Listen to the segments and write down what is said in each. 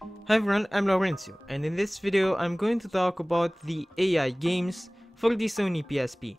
Hi everyone, I'm Laurentiu, and in this video I'm going to talk about the AI games for the Sony PSP.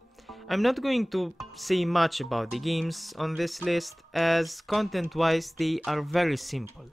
I'm not going to say much about the games on this list, as content-wise they are very simple.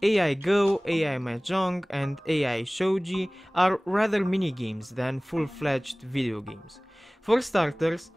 AI Go, AI Mahjong, and AI Shogi are rather mini-games than full-fledged video games. For starters,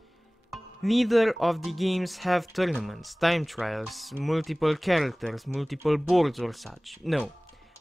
Neither of the games have tournaments, time trials, multiple characters, multiple boards or such. No.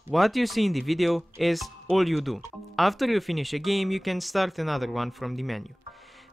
What you see in the video is all you do. After you finish a game, you can start another one from the menu.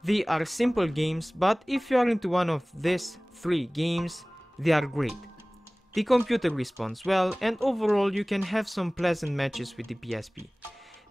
They are simple games, but if you are into one of these three games, they are great. The computer responds well, and overall you can have some pleasant matches with the PSP.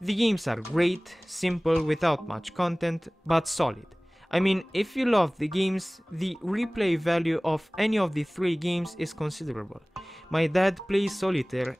The games are great, simple, without much content, but solid. I mean, if you love the games, the replay value of any of the three games is considerable. My dad plays solitaire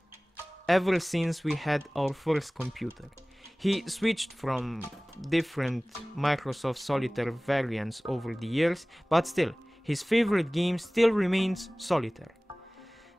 ever since we had our first computer. He switched from different Microsoft Solitaire variants over the years, but still, his favorite game still remains Solitaire.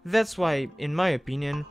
That's why, in my opinion,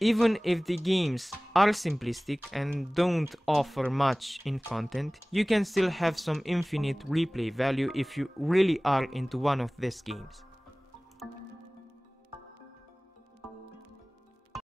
even if the games are simplistic and don't offer much in content, you can still have some infinite replay value if you really are into one of these games.